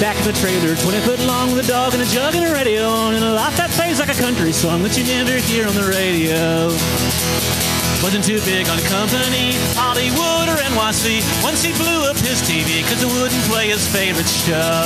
Back in the trailer, 20 foot long with a dog and a jug and a radio on, and a life that plays like a country song that you never hear on the radio. Wasn't too big on company, Hollywood or NYC. Once he blew up his TV because it wouldn't play his favorite show.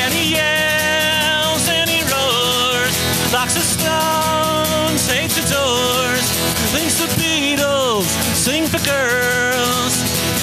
And he yells and he roars, locks the stones, hates the doors, thinks the Beatles sing for girls.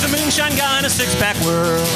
He's a moonshine guy in a six-pack world.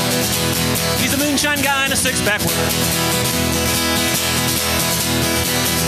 He's a moonshine guy in a six-pack world.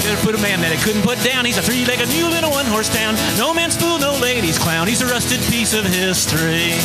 Never put a man that he couldn't put down. He's a three-legged mule in a one-horse town. No man's fool, no lady's clown. He's a rusted piece of history.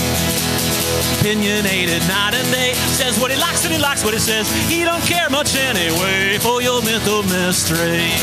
Opinionated night and day. Says what he likes and he likes what he says. He don't care much anyway for your mytho mystery.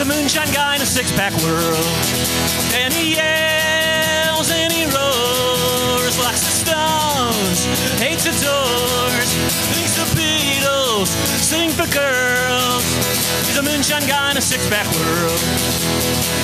He's a moonshine guy in a six-pack world. And he yells and he roars, likes the stones, hates the doors, thinks the Beatles sing for girls. He's a moonshine guy in a six-pack world.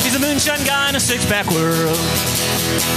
He's a moonshine guy in a six-pack world.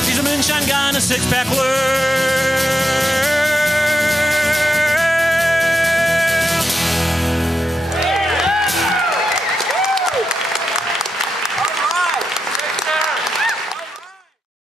He's a moonshine guy in a six-pack world.